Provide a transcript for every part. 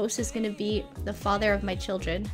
Toast is gonna be the father of my children.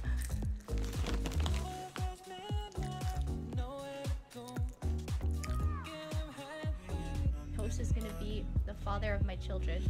Toast is gonna be the father of my children.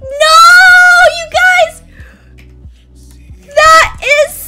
No, you guys! That is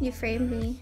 You framed me.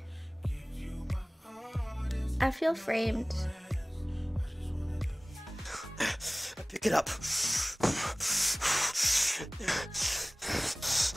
I feel framed. Pick it up.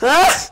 Ah!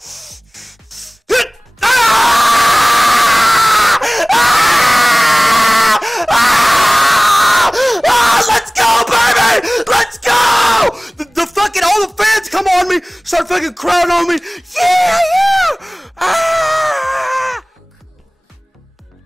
Let's go, baby! Let's go! The, the fucking all the fans come on me, start fucking crowding on me.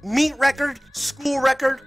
Meet record, school record,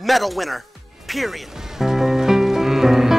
medal winner. Period. Hmm.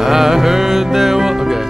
I heard there was okay.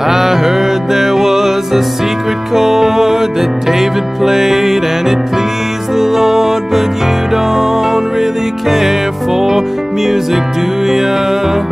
I heard there was a secret chord that David played and it pleased the Lord, but you don't really care for music, do ya?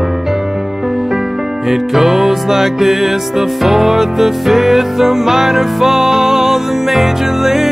It goes like this the fourth, the fifth, the minor fall, the major lift,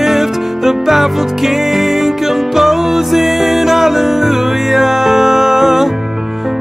baffled king composing hallelujah.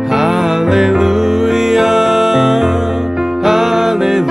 Hallelujah. Hallelujah.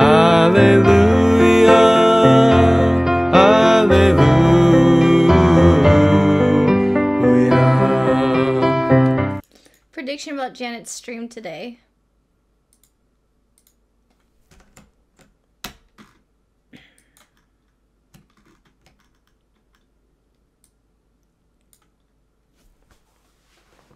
Hallelujah. Hallelujah. Prediction about Janet's stream today.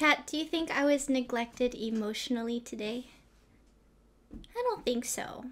Chat, do you think I was neglected emotionally today? I don't think so.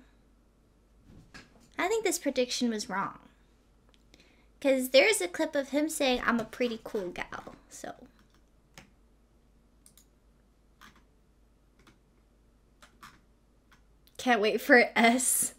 I think this prediction was wrong. Because there's a clip of him saying, I'm a pretty cool gal. So. Can't wait for S.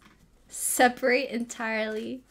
Separate entirely.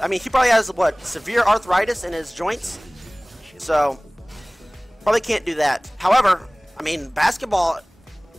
I mean, he probably has what severe arthritis in his joints, so probably can't do that. However, I mean, basketball,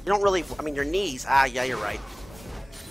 you don't really. I mean, your knees. Ah, yeah, you're right.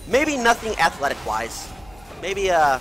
Maybe nothing athletic-wise. Maybe uh.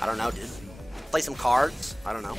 I don't know, dude. Play some cards. I don't know.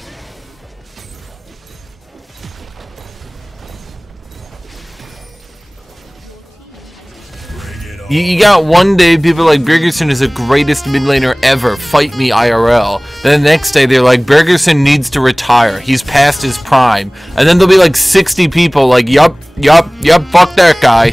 You, you got one day people like Bjergsen is the greatest mid laner ever. Fight me IRL. Then the next day they're like Bjergsen needs to retire. He's past his prime. And then there'll be like 60 people like yup, yup, yup. Fuck that guy.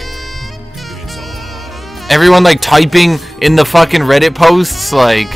Everyone like typing in the fucking Reddit posts like.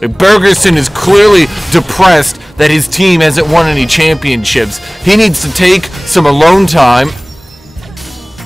Bjergsen is clearly depressed that his team hasn't won any championships. He needs to take some alone time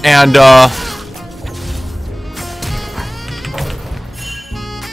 and uh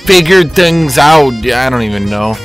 figure things out. I don't even know.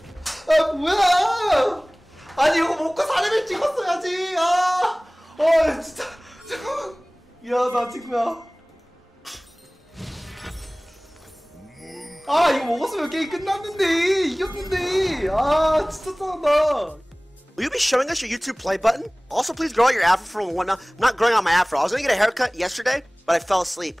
Will you be showing us your YouTube play button? Also, please grow out your afro from one. I'm not growing out my afro. I was gonna get a haircut yesterday, but I fell asleep.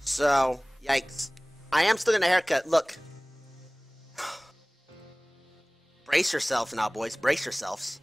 So, yikes. I am still getting a haircut. Look. Brace yourselves now, boys. Brace yourselves.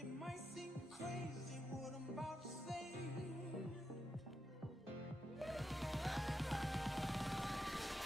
It might seem crazy what I'm about to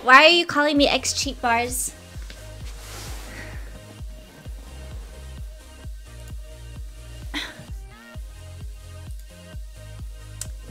Why are you calling me ex-cheat bars?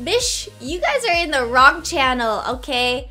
Bish, you guys are in the wrong channel, okay?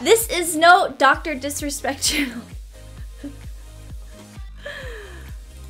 This is no Dr. Disrespect channel.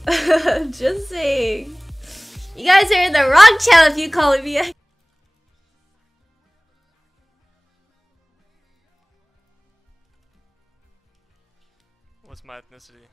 Just saying. You guys are in the wrong channel if you call me What's my ethnicity?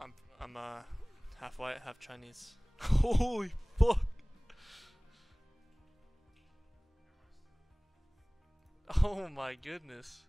I'm I'm uh half white, half Chinese. Holy fuck! Oh my goodness.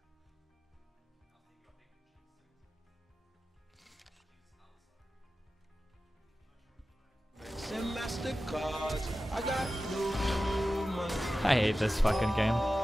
I hate this fucking game.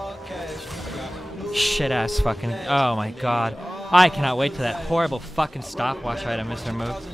Shit ass fucking. Oh my god. I cannot wait till that horrible fucking stopwatch item is removed.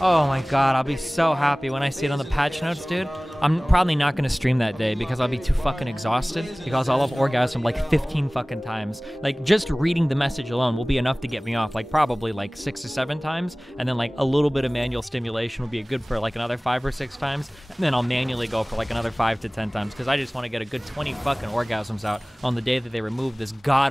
Oh my god, I'll be so happy when I see it on the patch notes, dude. I'm probably not gonna stream that day because I'll be too fucking exhausted because I'll have orgasm like 15 fucking times. Like just reading the message alone will be enough to get me off, like probably like six or seven times, and then like a little bit of manual stimulation will be good for like another five or six times, and then I'll manually go for like another five to ten times because I just want to get a good 20 fucking orgasms out on the day that they remove this god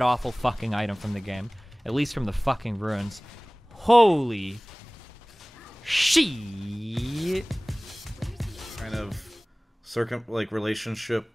awful fucking item from the game, at least from the fucking ruins. Holy shit! kind of circum like relationship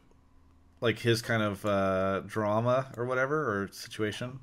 like his kind of uh drama or whatever or situation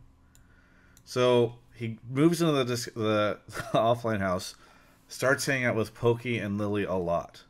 so he moves into the dis- the offline house starts hanging out with Poki and lily a lot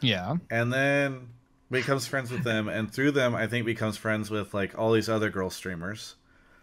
Yeah. and then becomes friends with them and through them i think becomes friends with like all these other girl streamers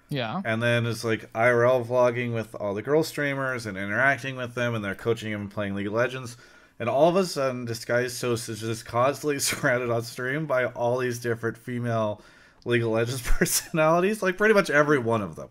Yeah. and then it's like IRL vlogging with all the girl streamers and interacting with them, and they're coaching him and playing League of Legends. And all of a sudden, Disguised Toast is just constantly surrounded on stream by all these different female League of Legends personalities, like pretty much every one of them.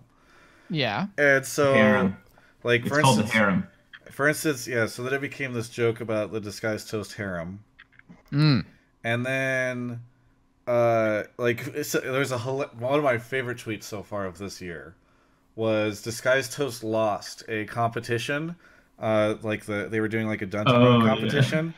Yeah. And so, Harem. like It's for called instance, the harem. for instance, yeah. So then it became this joke about the Disguised Toast harem, Mm. and then uh like it's, there's a hila- one of my favorite tweets so far of this year was disguised toast lost a competition uh like the they were doing like a dungeon Oh, run yeah. competition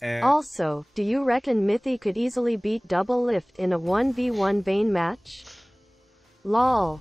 and Also, do you reckon Mithy could easily beat Doublelift in a 1v1 Vayne match? Lol.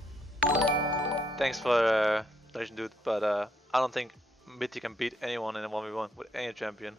Thanks for uh, Legend Dude, but uh, I don't think Mithy can beat anyone in a 1v1 with any champion.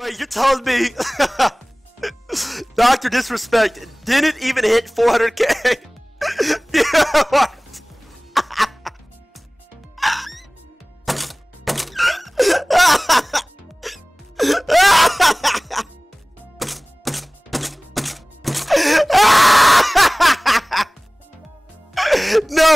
Wait, you're telling me Dr. Disrespect didn't even hit 400k? yeah,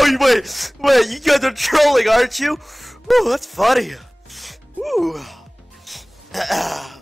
you wait, wait, you guys are trolling, aren't you? Ooh, that's funny.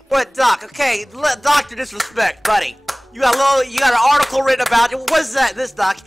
What, Doc? Okay, let Doctor Disrespect, buddy. You got a little, you got an article written about you. What is that? This, Doc?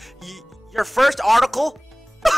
Your first article?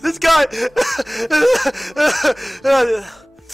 this guy,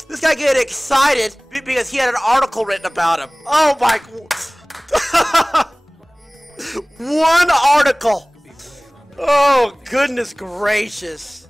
this guy getting excited because he had an article written about him. Oh my! One article. Oh goodness gracious!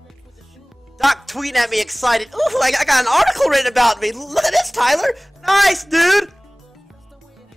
Doc tweeting at me excited. Ooh, I, I got an article written about me. Look at this, Tyler. Nice, dude.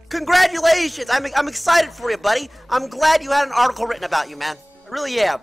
Congratulations. I'm I'm excited for you, buddy. I'm glad you had an article written about you, man. I really am.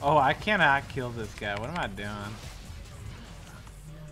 Oh, I cannot kill this guy. What am I doing?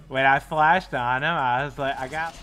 Wait, I flashed on him. I was like, I got.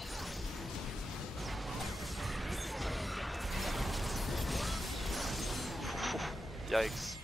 Yikes.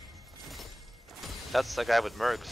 That's the guy with mercs.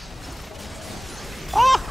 Oh!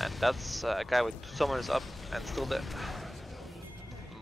And that's uh, a guy with two summoners up and still dead.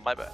My bad.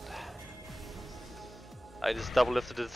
I just double lifted it.